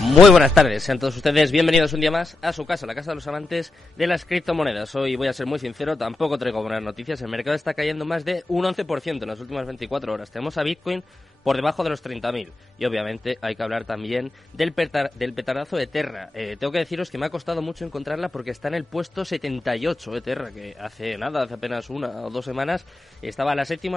Muy buenas tardes, sean todos ustedes bienvenidos un día más a su casa, la casa de los amantes de las criptomonedas. Hoy voy a ser muy sincero, tampoco traigo buenas noticias. El mercado está cayendo más de un 11% en las últimas 24 horas. Tenemos a Bitcoin por debajo de los 30.000. Y obviamente hay que hablar también del, del petardazo de Terra. Eh, tengo que deciros que me ha costado mucho encontrarla porque está en el puesto 78 de Terra, que hace nada, hace apenas una o dos semanas estaba a la séptima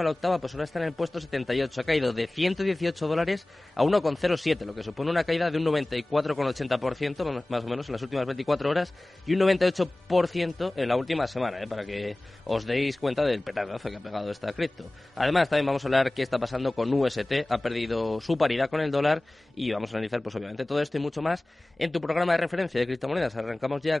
o la octava, pues ahora está en el puesto 78. Ha caído de 118 dólares a 1,07, lo que supone una caída de un 94,80% más o menos en las últimas 24 horas y un 98% en la última semana, eh, para que os deis cuenta del petardazo que ha pegado esta cripto. Además, también vamos a hablar qué está pasando con UST ha perdido su paridad con el dólar y vamos a analizar pues obviamente todo esto y mucho más en tu programa de referencia de criptomonedas. Arrancamos ya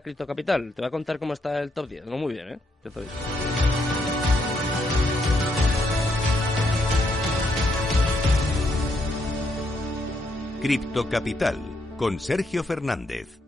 Cripto Capital. Te voy a contar cómo está el top 10. No muy bien, ¿eh? Cripto Capital con Sergio Fernández.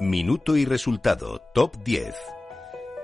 Minuto y resultado, top 10.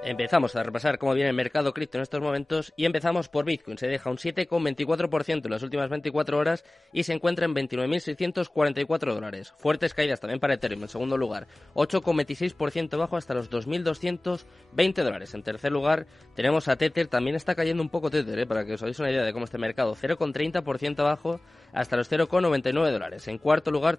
Empezamos a repasar cómo viene el mercado cripto en estos momentos y empezamos por Bitcoin. Se deja un 7,24% en las últimas 24 horas y se encuentra en 29.644 dólares. Fuertes caídas también para Ethereum en segundo lugar. 8,26% bajo hasta los 2.220 dólares. En tercer lugar tenemos a Tether. También está cayendo un poco Tether, ¿eh? para que os hagáis una idea de cómo está el mercado. 0,30% abajo hasta los 0,99 dólares. En cuarto lugar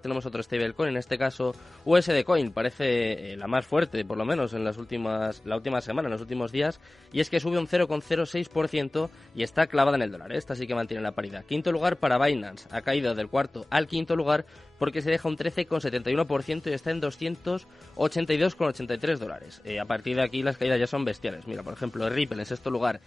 tenemos otro stablecoin, en este caso USD Coin. Parece eh, la más fuerte, por lo menos en las últimas, la última semana en los últimos días, y es que sube un 0,06% y está clavada en el dólar. Esta sí que mantiene la paridad. Quinto lugar para Binance, ha caído del cuarto al quinto lugar porque se deja un 13,71% y está en 282,83 dólares. Eh, a partir de aquí las caídas ya son bestiales. Mira, por ejemplo, Ripple en sexto lugar,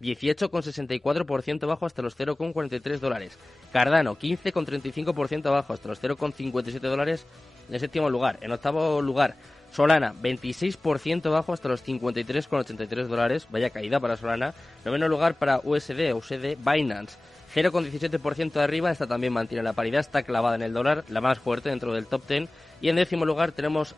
18,64% bajo hasta los 0,43 dólares. Cardano, 15,35% abajo hasta los 0,57 dólares en séptimo lugar. En octavo lugar, Solana, 26% bajo hasta los 53,83 dólares. Vaya caída para Solana. Noveno lugar para USD, USD Binance. 0,17% de arriba, esta también mantiene la paridad, está clavada en el dólar, la más fuerte dentro del top 10. Y en décimo lugar tenemos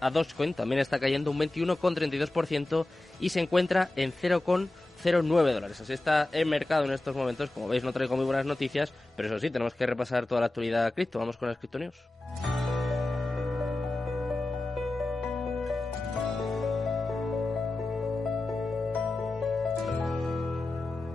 a Dogecoin, también está cayendo un 21,32% y se encuentra en 0,09 dólares. Así está el mercado en estos momentos. Como veis, no traigo muy buenas noticias, pero eso sí, tenemos que repasar toda la actualidad cripto. Vamos con las cripto news.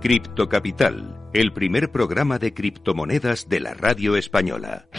Cripto Capital, el primer programa de criptomonedas de la radio española.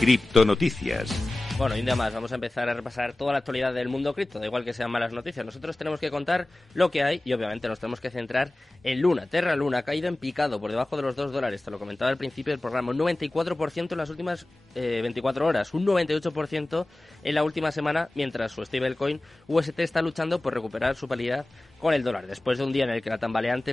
Cripto Noticias bueno, y día más, vamos a empezar a repasar toda la actualidad del mundo cripto, da igual que sean malas noticias. Nosotros tenemos que contar lo que hay y obviamente nos tenemos que centrar en Luna. Terra Luna ha caído en picado por debajo de los 2 dólares, te lo comentaba al principio del programa, un 94% en las últimas 24 eh, horas, un 98% en la última semana, mientras su stablecoin UST está luchando por recuperar su paridad con el dólar. Después de un día en el que la tambaleante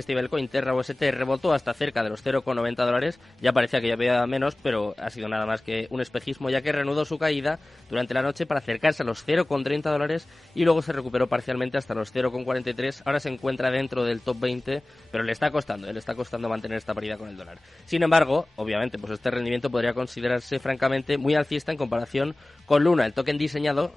stablecoin Terra UST rebotó hasta cerca de los 0,90 dólares, ya parecía que ya había menos, pero ha sido nada más que un espejismo ya que reanudó su caída durante la noche para acercarse a los 0,30 dólares y luego se recuperó parcialmente hasta los 0,43. Ahora se encuentra dentro del top 20, pero le está costando, ¿eh? le está costando mantener esta paridad con el dólar. Sin embargo, obviamente, pues este rendimiento podría considerarse francamente muy alcista en comparación con Luna, el token diseñado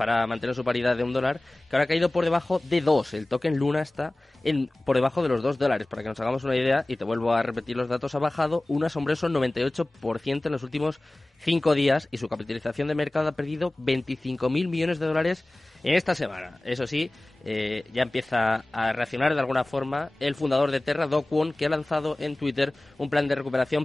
para mantener su paridad de un dólar, que ahora ha caído por debajo de 2. El token Luna está en, por debajo de los 2 dólares. Para que nos hagamos una idea, y te vuelvo a repetir los datos, ha bajado un asombroso 98% en los últimos 5 días y su capitalización de mercado ha perdido 25.000 millones de dólares en esta semana. Eso sí, eh, ya empieza a reaccionar de alguna forma el fundador de Terra, Doc Won, que ha lanzado en Twitter un plan de recuperación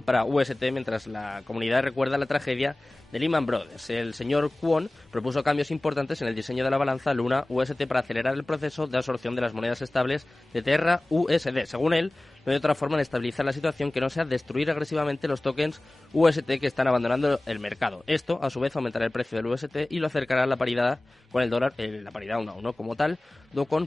para UST mientras la comunidad recuerda la tragedia de Lehman Brothers. El señor Kwon propuso cambios importantes en el diseño de la balanza Luna UST para acelerar el proceso de absorción de las monedas estables de Terra USD. Según él, no hay otra forma de estabilizar la situación que no sea destruir agresivamente los tokens UST que están abandonando el mercado. Esto, a su vez, aumentará el precio del UST y lo acercará a la paridad con el dólar, eh, la paridad 1 a 1. Como tal, Docon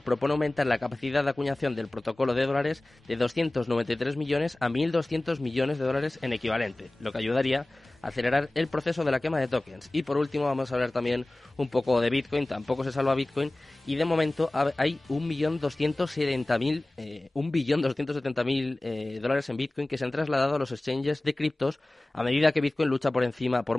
propone aumentar la capacidad de acuñación del protocolo de dólares de 293 millones a 1.200 millones de dólares en equivalente, lo que ayudaría acelerar el proceso de la quema de tokens. Y por último vamos a hablar también un poco de Bitcoin, tampoco se salva Bitcoin y de momento hay un millón doscientos mil, eh, un billón doscientos mil eh, dólares en Bitcoin que se han trasladado a los exchanges de criptos a medida que Bitcoin lucha por encima, por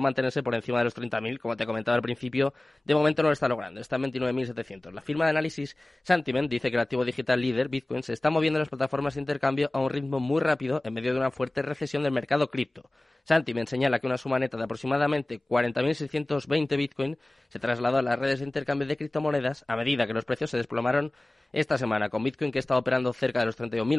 mantenerse por encima de los 30.000, como te comentaba al principio, de momento no lo está logrando, está en 29.700. La firma de análisis Sentiment dice que el activo digital líder, Bitcoin, se está moviendo en las plataformas de intercambio a un ritmo muy rápido en medio de una fuerte recesión del mercado cripto. Sentiment señala que una suma neta de aproximadamente 40.620 Bitcoin se trasladó a las redes de intercambio de criptomonedas a medida que los precios se desplomaron esta semana. Con Bitcoin que está operando cerca de los 31.000,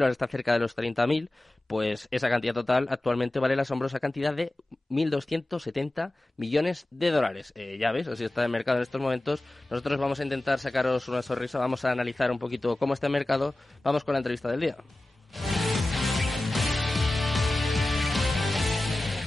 ahora está cerca de los 30.000, pues esa cantidad total actualmente vale la asombrosa cantidad de 1.270 millones de dólares. Eh, ya ves, así está el mercado en estos momentos. Nosotros vamos a intentar sacaros una sonrisa, vamos a analizar un poquito cómo está el mercado. Vamos con la entrevista del día.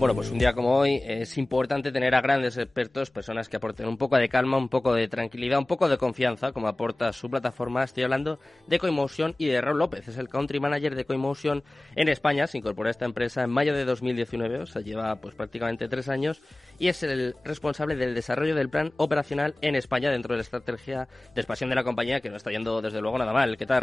Bueno, pues un día como hoy es importante tener a grandes expertos, personas que aporten un poco de calma, un poco de tranquilidad, un poco de confianza, como aporta su plataforma. Estoy hablando de Coinmotion y de Raúl López, es el country manager de Coinmotion en España. Se incorporó a esta empresa en mayo de 2019, o sea, lleva pues prácticamente tres años y es el responsable del desarrollo del plan operacional en España dentro de la estrategia de expansión de la compañía, que no está yendo desde luego nada mal. ¿Qué tal,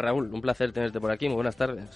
Raúl? Un placer tenerte por aquí. Muy buenas tardes.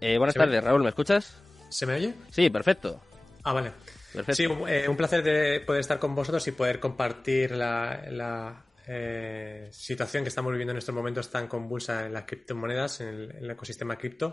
Eh, buenas tardes, Raúl, ¿me escuchas? ¿Se me oye? Sí, perfecto. Ah, vale. Perfecto. Sí, eh, un placer de poder estar con vosotros y poder compartir la, eh, situación que estamos viviendo en estos momentos tan convulsa en las criptomonedas, en el, ecosistema cripto.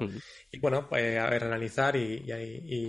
Y bueno, pues, a ver, analizar y,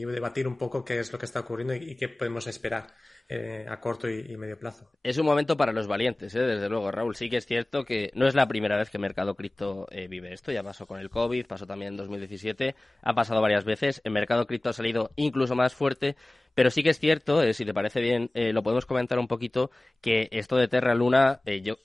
debatir un poco qué es lo que está ocurriendo y qué podemos esperar. Eh, a corto y, medio plazo. Es un momento para los valientes, ¿eh? desde luego, Raúl. Sí que es cierto que no es la primera vez que el mercado cripto eh, vive esto. Ya pasó con el COVID, pasó también en 2017, ha pasado varias veces. El mercado cripto ha salido incluso más fuerte, pero sí que es cierto, si te parece bien, lo podemos comentar un poquito, que esto de Terra Luna, yo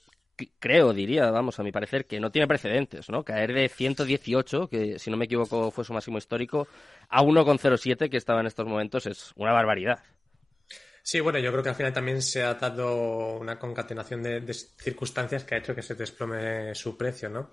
creo, diría, vamos, a mi parecer, que no tiene precedentes, ¿no? Caer de 118, que si no me equivoco fue su máximo histórico, a 1,07 que estaba en estos momentos es una barbaridad. Sí, bueno, yo creo que al final también se ha dado una concatenación de, circunstancias que ha hecho que se desplome su precio, ¿no?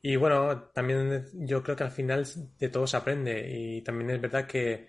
Y bueno, también yo creo que al final de todo se aprende. Y también es verdad que,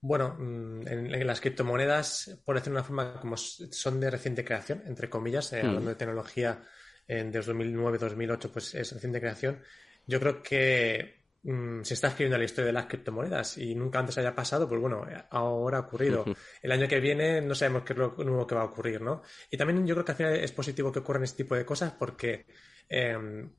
bueno, mm, en, las criptomonedas, por decirlo de una forma, como son de reciente creación, entre comillas, eh, hablando de tecnología en, desde 2009-2008, pues es reciente creación, yo creo que Mm, se está escribiendo la historia de las criptomonedas y nunca antes haya pasado, pues bueno, ahora ha ocurrido. El año que viene no sabemos qué es lo nuevo que va a ocurrir, ¿no? Y también yo creo que al final es positivo que ocurran este tipo de cosas porque em,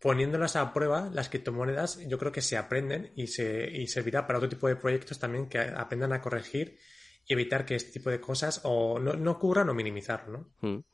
poniéndolas a prueba, las criptomonedas yo creo que se aprenden y, se, y servirá para otro tipo de proyectos también que aprendan a corregir y evitar que este tipo de cosas o no, ocurran o minimizarlo, ¿no?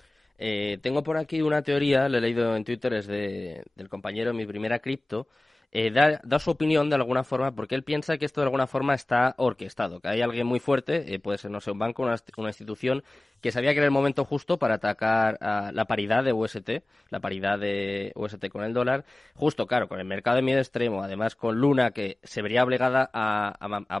Eh, tengo por aquí una teoría, lo he leído en Twitter, es de, del compañero Mi Primera Cripto, eh, da, su opinión de alguna forma, porque él piensa que esto de alguna forma está orquestado, que hay alguien muy fuerte, eh, puede ser, no sé, un banco, una, una, institución, que sabía que era el momento justo para atacar a la paridad de UST, la paridad de UST con el dólar, justo, claro, con el mercado de miedo extremo, además con Luna, que se vería obligada a, a,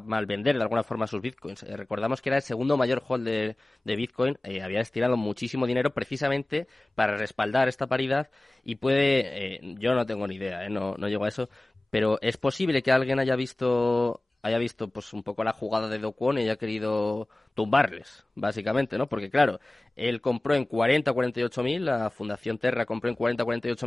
malvender de alguna forma sus bitcoins. Eh, recordamos que era el segundo mayor holder de Bitcoin, había destinado muchísimo dinero precisamente para respaldar esta paridad y puede, yo no tengo ni idea, no, no llego a eso, pero es posible que alguien haya visto haya visto pues un poco la jugada de Dokwon y haya querido tumbarles, básicamente, ¿no? Porque claro, él compró en 40 48 mil, la Fundación Terra compró en 40 48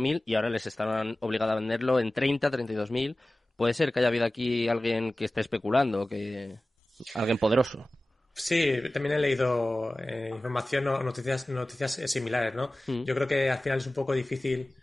mil y ahora les están obligados a venderlo en 30 32 mil. Puede ser que haya habido aquí alguien que esté especulando, que alguien poderoso. Sí, también he leído eh, información o noticias, noticias similares, ¿no? Mm. Yo creo que al final es un poco difícil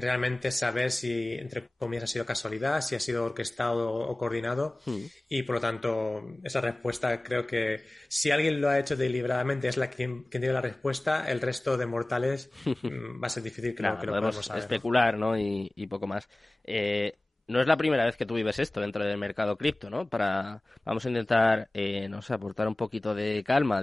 realmente saber si, entre comillas, ha sido casualidad, si ha sido orquestado o coordinado. Hmm. Y por lo tanto, esa respuesta creo que si alguien lo ha hecho deliberadamente es la quien, quien tiene la respuesta, el resto de mortales mm, va a ser difícil que, lo, podemos especular, ¿no? Y, poco más. Eh, no es la primera vez que tú vives esto dentro del mercado cripto, ¿no? Para, vamos a intentar, eh, no sé, aportar un poquito de calma,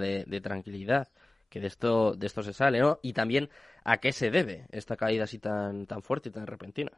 de, tranquilidad, que de esto, de esto se sale, ¿no? Y también a qué se debe esta caída así tan, tan fuerte y tan repentina.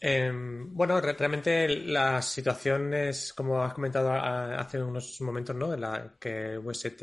Em, bueno, realmente la situación es, como has comentado hace unos momentos, ¿no? En la que UST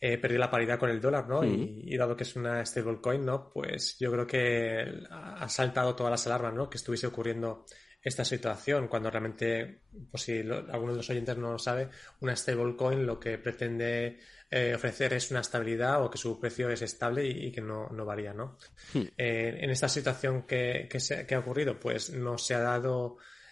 eh, perdió la paridad con el dólar, ¿no? Y, dado que es una stablecoin, ¿no? Pues yo creo que ha saltado todas las alarmas, ¿no? Que estuviese ocurriendo esta situación, cuando realmente, pues si alguno de los oyentes no lo sabe, una stablecoin lo que pretende eh, ofrecer es una estabilidad o que su precio es estable y, que no, varía, ¿no? Hmm. Eh, en esta situación que, que, ha ocurrido, pues no se ha dado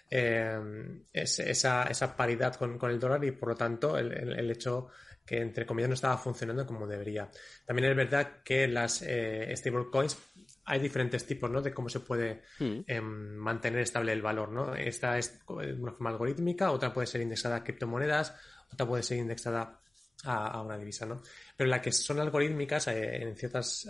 esa, esa, paridad con, el dólar y por lo tanto el, el hecho que entre comillas no estaba funcionando como debería. También es verdad que las eh, stablecoins hay diferentes tipos ¿no? de cómo se puede hmm. em, mantener estable el valor. ¿no? Esta es de una forma algorítmica, otra puede ser indexada a criptomonedas, otra puede ser indexada a, una divisa. ¿no? Pero las que son algorítmicas eh, en ciertos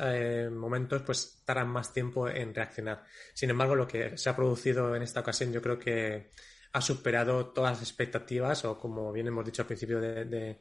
eh, momentos pues tardan más tiempo en reaccionar. Sin embargo, lo que se ha producido en esta ocasión yo creo que ha superado todas las expectativas o como bien hemos dicho al principio del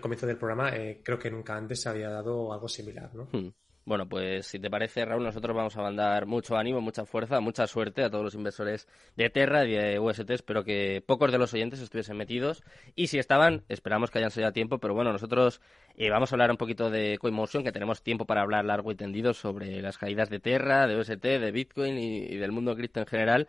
comienzo del programa, eh, creo que nunca antes se había dado algo similar, ¿no? Hmm. Bueno, pues si te parece, Raúl, nosotros vamos a mandar mucho ánimo, mucha fuerza, mucha suerte a todos los inversores de Terra y de UST. Espero que pocos de los oyentes estuviesen metidos. Y si estaban, esperamos que hayan salido a tiempo. Pero bueno, nosotros eh, vamos a hablar un poquito de CoinMotion, que tenemos tiempo para hablar largo y tendido sobre las caídas de Terra, de UST, de Bitcoin y del mundo cripto en general.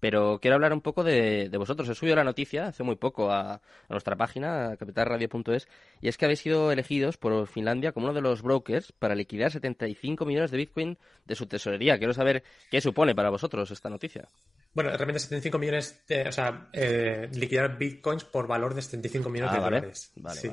Pero quiero hablar un poco de, vosotros. He subido la noticia hace muy poco a, nuestra página, capitalradio.es, y es que habéis sido elegidos por Finlandia como uno de los brokers para liquidar 75 millones de Bitcoin de su tesorería. Quiero saber qué supone para vosotros esta noticia. Bueno, realmente 75 millones, de, o sea, eh, liquidar Bitcoins por valor de 75 millones ah, de dólares. Vale, sí.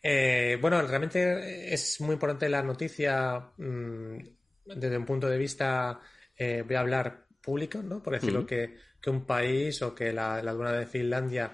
Eh, bueno, realmente es muy importante la noticia mm, desde un punto de vista, eh, voy a hablar público, ¿no? Por decirlo, que, un país o que la, aduana de Finlandia,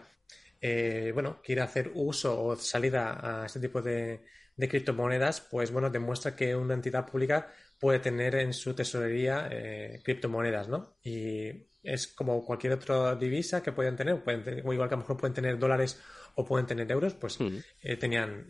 eh, bueno, quiere hacer uso o salida a este tipo de, criptomonedas, pues bueno, demuestra que una entidad pública puede tener en su tesorería eh, criptomonedas, ¿no? Y es como cualquier otra divisa que pueden tener, pueden o igual que a lo mejor pueden tener dólares o pueden tener euros, pues eh, tenían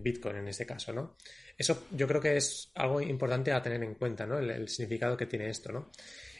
Bitcoin en este caso, ¿no? Eso yo creo que es algo importante a tener en cuenta, ¿no? El, el significado que tiene esto, ¿no?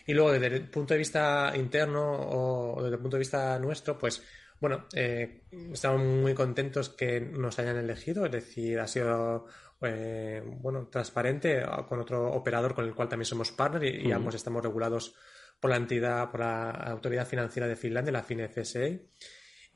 Y luego, desde el punto de vista interno o desde el punto de vista nuestro, pues bueno, eh, estamos muy contentos que nos hayan elegido, es decir, ha sido eh, bueno transparente con otro operador con el cual también somos partner y, ambos estamos regulados por la entidad, por la autoridad financiera de Finlandia, la FinFSA.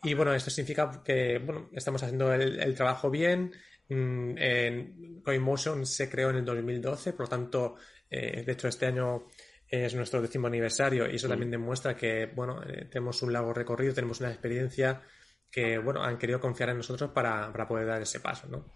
Y bueno, esto significa que bueno, estamos haciendo el, trabajo bien. Mm, en CoinMotion se creó en el 2012, por lo tanto, eh, de hecho, este año es nuestro décimo aniversario y eso también demuestra que, bueno, eh, tenemos un largo recorrido, tenemos una experiencia que, bueno, han querido confiar en nosotros para, poder dar ese paso, ¿no?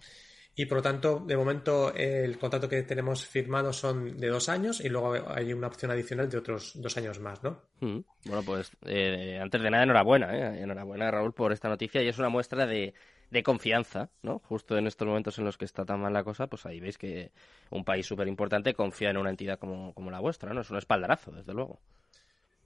Y por lo tanto, de momento, el contrato que tenemos firmado son de dos años y luego hay una opción adicional de otros dos años más, ¿no? Mm. Bueno, pues eh, antes de nada, enhorabuena, ¿eh? Enhorabuena, Raúl, por esta noticia y es una muestra de, de confianza, ¿no? Justo en estos momentos en los que está tan mal la cosa, pues ahí veis que un país súper importante confía en una entidad como, la vuestra, ¿no? Es un espaldarazo, desde luego.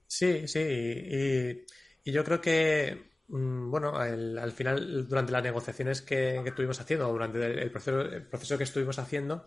Sí, sí, y, yo creo que, mm, bueno, al final, durante las negociaciones que, que estuvimos haciendo, durante el proceso, el proceso que estuvimos haciendo,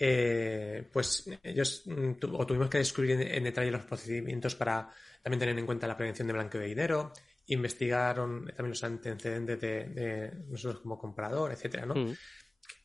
eh, pues ellos mm, o tuvimos que descubrir en, detalle los procedimientos para también tener en cuenta la prevención de blanqueo de dinero, investigaron también los antecedentes de, nosotros como comprador, etcétera, ¿no? Mm.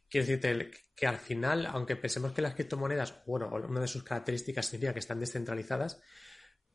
Quiero decirte que al final, aunque pensemos que las criptomonedas, bueno, una de sus características significa que están descentralizadas,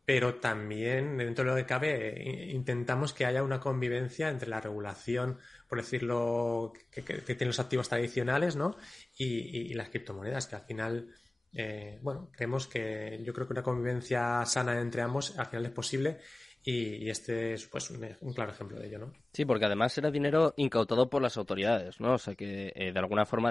pero también dentro de lo que cabe intentamos que haya una convivencia entre la regulación, por decirlo, que, tienen los activos tradicionales, ¿no? Y, las criptomonedas, que al final, eh, bueno, creemos que yo creo que una convivencia sana entre ambos al final es posible y, este es pues un, claro ejemplo de ello, ¿no? Sí, porque además era dinero incautado por las autoridades, ¿no? O sea que eh, de alguna forma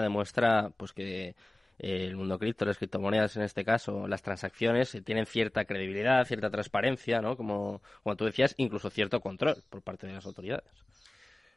demuestra pues que el mundo cripto, las criptomonedas en este caso, las transacciones tienen cierta credibilidad, cierta transparencia, ¿no? Como, como tú decías, incluso cierto control por parte de las autoridades.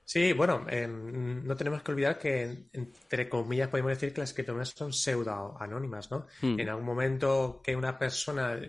Sí, bueno, em, no tenemos que olvidar que, entre comillas, podemos decir que las criptomonedas son pseudo anónimas, ¿no? Hmm. En algún momento que una persona,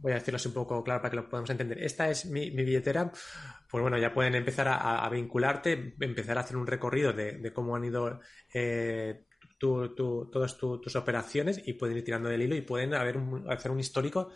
voy a decirlo así un poco claro para que lo podamos entender, esta es mi, billetera, pues bueno, ya pueden empezar a, vincularte, empezar a hacer un recorrido de, cómo han ido eh, todas tus operaciones y pueden ir tirando del hilo y pueden hacer un histórico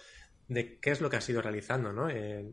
de qué es lo que has ido realizando ¿no? Eh,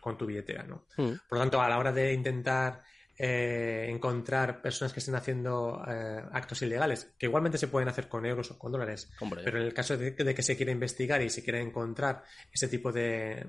con, tu billetera. ¿no? Hmm. Por lo tanto, a la hora de intentar eh, encontrar personas que estén haciendo eh, actos ilegales, que igualmente se pueden hacer con euros o con dólares, pero en el caso de, que se quiera investigar y se quiera encontrar ese tipo de,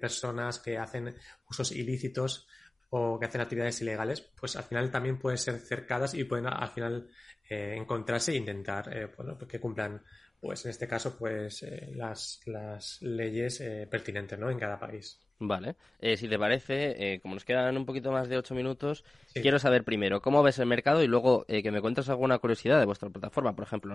personas que hacen usos ilícitos o que hacen actividades ilegales, pues al final también pueden ser cercadas y pueden al final eh, encontrarse e intentar pues que cumplan, pues en este caso, pues las, las leyes pertinentes ¿no? en cada país. Vale. Eh, si te parece, eh, como nos quedan un poquito más de ocho minutos, quiero saber primero cómo ves el mercado y luego eh, que me cuentes alguna curiosidad de vuestra plataforma. Por ejemplo,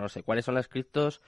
no sé, cuáles son las criptos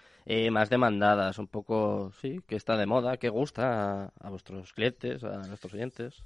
más demandadas, un poco, sí, qué está de moda, qué gusta a, vuestros clientes, a nuestros oyentes.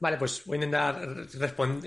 Vale, pues voy a intentar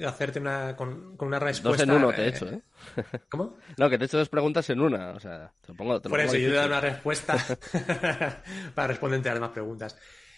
hacerte una, con, una respuesta. Dos en uno te he hecho, ¿eh? ¿Cómo? No, que te he hecho dos preguntas en una. O sea, te pongo, Por eso, yo he dado una respuesta para responderte a las demás preguntas.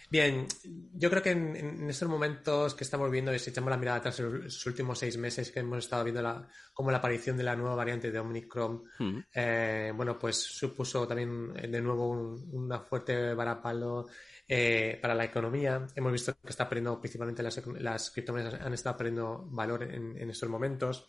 Bien, yo creo que en, estos momentos que estamos viendo, si echamos la mirada atrás en los últimos seis meses que hemos estado viendo la, como la aparición de la nueva variante de Omicron, hmm. eh, bueno, pues supuso también eh, de nuevo una fuerte varapalo eh, para la economía. Hemos visto que está perdiendo, principalmente las, las criptomonedas han estado perdiendo valor en, estos momentos.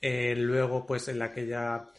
luego, pues en aquella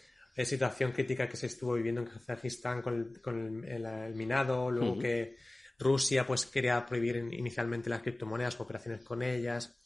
situación crítica que se estuvo viviendo en Kazajistán con el, minado, luego hmm. que Rusia pues quería prohibir inicialmente las criptomonedas, operaciones con ellas.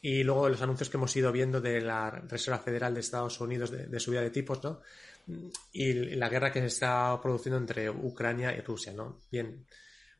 Y luego los anuncios que hemos ido viendo de la Reserva Federal de Estados Unidos de, subida de tipos, ¿no? Y la guerra que se está produciendo entre Ucrania y Rusia, ¿no? Bien,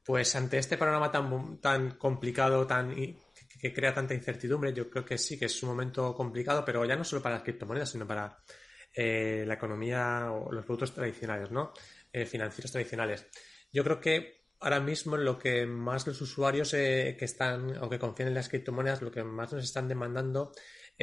pues ante este panorama tan, tan complicado, tan que, crea tanta incertidumbre, yo creo que sí que es un momento complicado, pero ya no solo para las criptomonedas, sino para eh, la economía o los productos tradicionales, ¿no? Eh, financieros tradicionales. Yo creo que ahora mismo lo que más los usuarios eh, que están, aunque confían en las criptomonedas, lo que más nos están demandando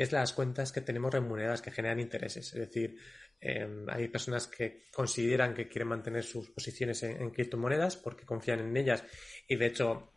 es las cuentas que tenemos remuneradas que generan intereses. Es decir, em, hay personas que consideran que quieren mantener sus posiciones en, criptomonedas porque confían en ellas y de hecho,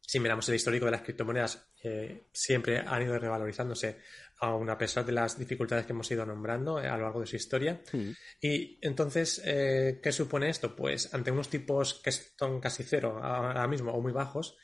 si miramos el histórico de las criptomonedas, eh, siempre han ido revalorizándose aún a pesar de las dificultades que hemos ido nombrando eh, a lo largo de su historia. Hmm. Y entonces, eh, ¿qué supone esto? Pues ante unos tipos que son casi cero ahora mismo o muy bajos,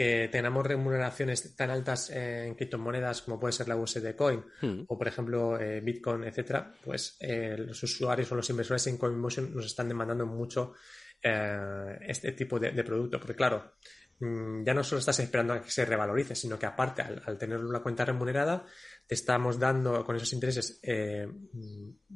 que tenemos remuneraciones tan altas en criptomonedas como puede ser la USD Coin hmm. o por ejemplo eh, Bitcoin, etcétera, pues los usuarios o los inversores en CoinMotion nos están demandando mucho este tipo de, producto, porque claro, mm, ya no solo estás esperando a que se revalorice, sino que aparte al, al tener una cuenta remunerada estamos dando con esos intereses eh,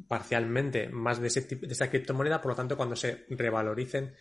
parcialmente más de, ese de esa criptomoneda, por lo tanto, cuando se revaloricen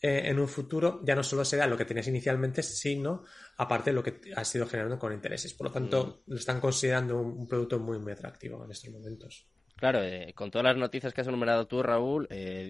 eh, en un futuro, ya no solo será lo que tenías inicialmente, sino aparte lo que has sido generando con intereses. Por lo tanto, mm. lo están considerando un, producto muy, muy atractivo en estos momentos. Claro, eh, con todas las noticias que has enumerado tú, Raúl,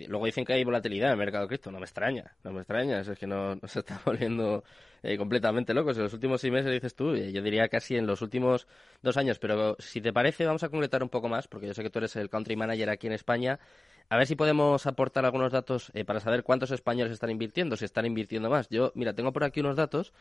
luego dicen que hay volatilidad en el mercado cripto. No me extraña, no me extraña. Es que no, se está volviendo eh, completamente locos. En los últimos seis meses, dices tú, yo diría casi en los últimos dos años. Pero si te parece, vamos a concretar un poco más, porque yo sé que tú eres el country manager aquí en España. A ver si podemos aportar algunos datos eh, para saber cuántos españoles están invirtiendo, si están invirtiendo más. Yo, mira, tengo por aquí unos datos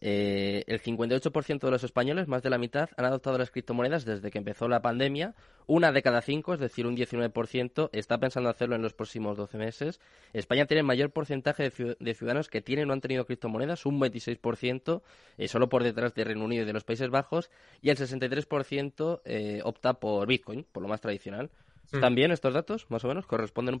eh, el 58% de los españoles, más de la mitad, han adoptado las criptomonedas desde que empezó la pandemia. Una de cada cinco, es decir, un 19%, está pensando hacerlo en los próximos 12 meses. España tiene el mayor porcentaje de ciudadanos que tienen o han tenido criptomonedas, un 26%, eh, solo por detrás de Reino Unido y de los Países Bajos, y el 63% eh, opta por Bitcoin, por lo más tradicional. Hmm. ¿También estos datos, más o menos, corresponden un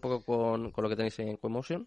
poco con, con lo que tenéis en Coinmotion?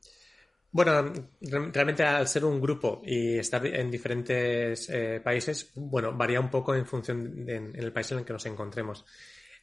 Bueno, realmente al ser un grupo y estar en diferentes eh, países, bueno, varía un poco en función de, en el país en el que nos encontremos.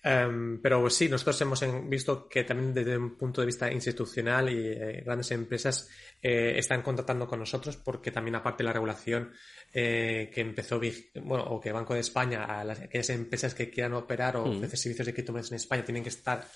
Em, pero sí, nosotros hemos visto que también desde un punto de vista institucional y eh, grandes empresas eh, están contactando con nosotros porque también aparte de la regulación que empezó, bueno, o que Banco de España, a las, aquellas empresas que quieran operar o mm. ofrecer servicios de criptomonedas en España tienen que estar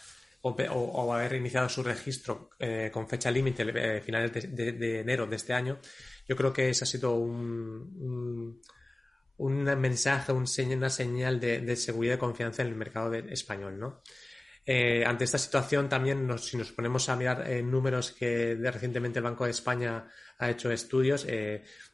o, haber iniciado su registro eh, con fecha límite eh, finales de, enero de este año, yo creo que ese ha sido un, un, mensaje, un, una señal de, seguridad y confianza en el mercado español, ¿no? Eh, ante esta situación también, si nos ponemos a mirar números que recientemente el Banco de España ha hecho estudios,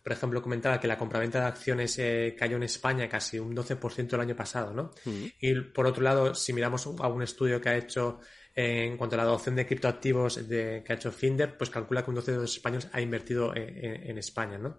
por ejemplo, comentaba que la compraventa de acciones cayó en España casi un 12% el año pasado, ¿no? Mm. Y por otro lado, si miramos a un estudio que ha hecho en cuanto a la adopción de criptoactivos de, que ha hecho Finder, pues calcula que un 12 de los españoles ha invertido en, España, ¿no?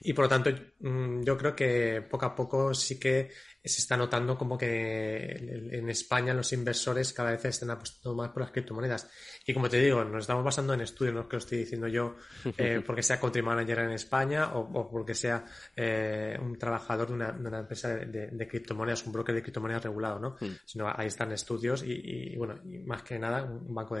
Y por lo tanto, mm, yo creo que poco a poco sí que se está notando como que en España los inversores cada vez están apostando más por las criptomonedas. Y como te digo, nos estamos basando en estudios, no es que lo estoy diciendo yo eh, porque sea country manager en España o, porque sea eh, un trabajador de una, empresa de, criptomonedas, un broker de criptomonedas regulado, ¿no? Hmm. Sino ahí están estudios y, bueno, y más que nada un banco de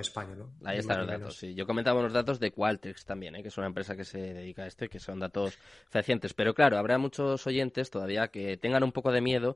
España, ¿no? Ahí están los datos, sí. Yo comentaba unos datos de Qualtrics también, ¿eh? que es una empresa que se dedica a esto y que son datos fehacientes. Pero claro, habrá muchos oyentes todavía que tengan un poco de miedo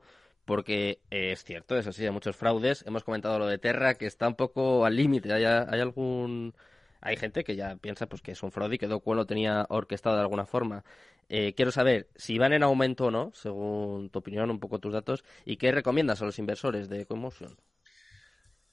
porque es cierto, es así, hay muchos fraudes. Hemos comentado lo de Terra, que está un poco al límite. Hay, hay, algún... Hay gente que ya piensa pues que es un fraude y que Docuo lo tenía orquestado de alguna forma. Eh, quiero saber si van en aumento o no, según tu opinión, un poco tus datos, y qué recomiendas a los inversores de CoinMotion.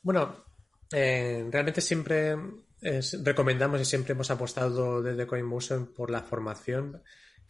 Bueno, eh, realmente siempre recomendamos y siempre hemos apostado desde CoinMotion por la formación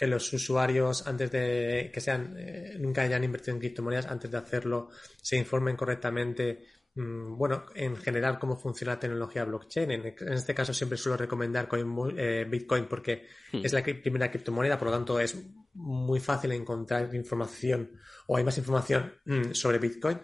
que los usuarios, antes de que sean, eh, nunca hayan invertido en criptomonedas, antes de hacerlo, se informen correctamente, mm, bueno, en general cómo funciona la tecnología blockchain. En, este caso siempre suelo recomendar eh, Bitcoin porque hmm. es la primera criptomoneda, por lo tanto es muy fácil encontrar información o hay más información mm, sobre Bitcoin.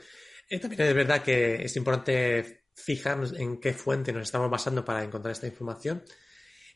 Eh, también es verdad que es importante fijarnos en qué fuente nos estamos basando para encontrar esta información.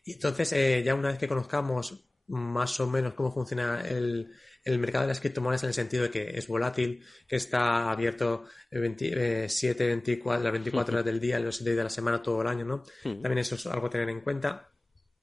Y entonces, ya una vez que conozcamos más o menos cómo funciona el, el mercado de las criptomonedas en el sentido de que es volátil, que está abierto 7, 24, las 24 horas del día, los 7 días de la semana, todo el año, ¿no? También eso es algo a tener en cuenta.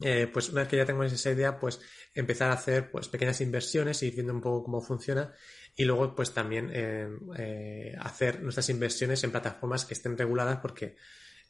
Eh, pues una vez que ya tengo esa idea, pues empezar a hacer pues pequeñas inversiones, ir viendo un poco cómo funciona y luego pues también eh, eh, hacer nuestras inversiones en plataformas que estén reguladas porque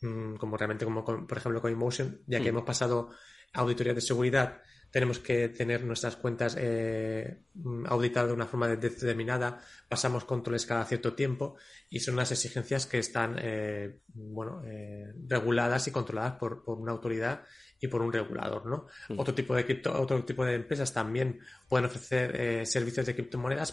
mm, como realmente como por ejemplo CoinMotion, ya que hemos pasado auditorías de seguridad tenemos que tener nuestras cuentas eh, auditadas de una forma determinada, pasamos controles cada cierto tiempo y son unas exigencias que están eh, bueno, eh, reguladas y controladas por, una autoridad y por un regulador. ¿no? Mm. Otro, tipo de otro tipo de empresas también pueden ofrecer servicios de criptomonedas,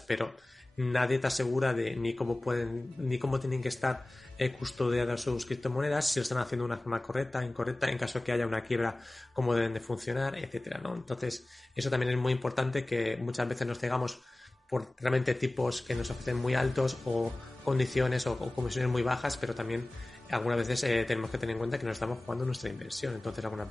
pero nadie te asegura de ni cómo pueden ni cómo tienen que estar eh, custodiadas sus criptomonedas, si lo están haciendo de una forma correcta, incorrecta, en caso de que haya una quiebra, cómo deben de funcionar, etcétera, ¿no? Entonces, eso también es muy importante que muchas veces nos cegamos por realmente tipos que nos ofrecen muy altos o condiciones o, comisiones muy bajas, pero también algunas veces eh, tenemos que tener en cuenta que nos estamos jugando nuestra inversión. Entonces, algunas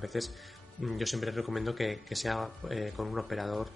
veces mm, yo siempre recomiendo que, sea eh, con un operador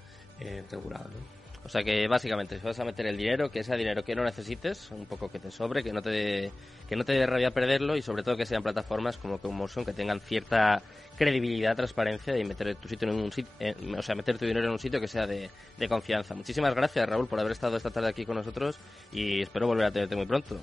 regulado. ¿no? O sea que básicamente si vas a meter el dinero, que sea dinero que no necesites, un poco que te sobre, que no te que no te dé rabia perderlo y sobre todo que sean plataformas como Motion que tengan cierta credibilidad, transparencia y meter tu sitio en un sitio, o sea, meter tu dinero en un sitio que sea de, de confianza. Muchísimas gracias Raúl por haber estado esta tarde aquí con nosotros y espero volver a tenerte muy pronto.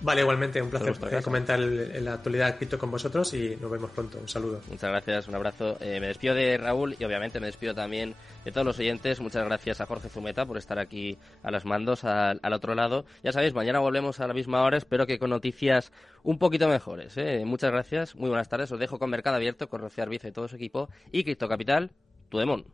Vale, igualmente, un placer comentar la actualidad cripto con vosotros y nos vemos pronto. Un saludo. Muchas gracias, un abrazo. Eh, me despido de Raúl y obviamente me despido también de todos los oyentes. Muchas gracias a Jorge Zumeta por estar aquí a las mandos al, otro lado. Ya sabéis, mañana volvemos a la misma hora, espero que con noticias un poquito mejores. ¿eh? Muchas gracias, muy buenas tardes. Os dejo con Mercado Abierto, con Rocío Arbiza y todo su equipo y Cripto Capital, tu demon.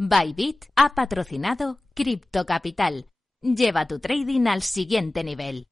Bybit ha patrocinado Crypto Capital. Lleva tu trading al siguiente nivel.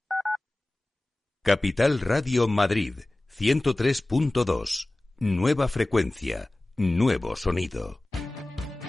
Capital Radio Madrid 103.2. Nueva frecuencia, nuevo sonido.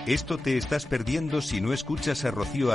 Esto te estás perdiendo si no escuchas a Rocío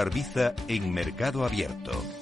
en Mercado Abierto.